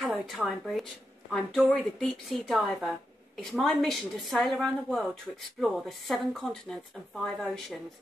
Hello, Tyne Bridge. I'm Dory the deep sea diver. It's my mission to sail around the world to explore the seven continents and five oceans.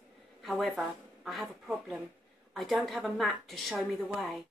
However, I have a problem. I don't have a map to show me the way.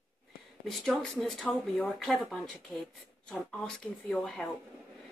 Miss Johnson has told me you're a clever bunch of kids, so I'm asking for your help.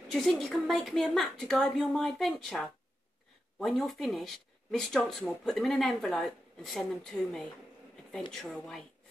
Do you think you can make me a map to guide me on my adventure? When you're finished, Miss Johnson will put them in an envelope and send them to me. Adventure awaits.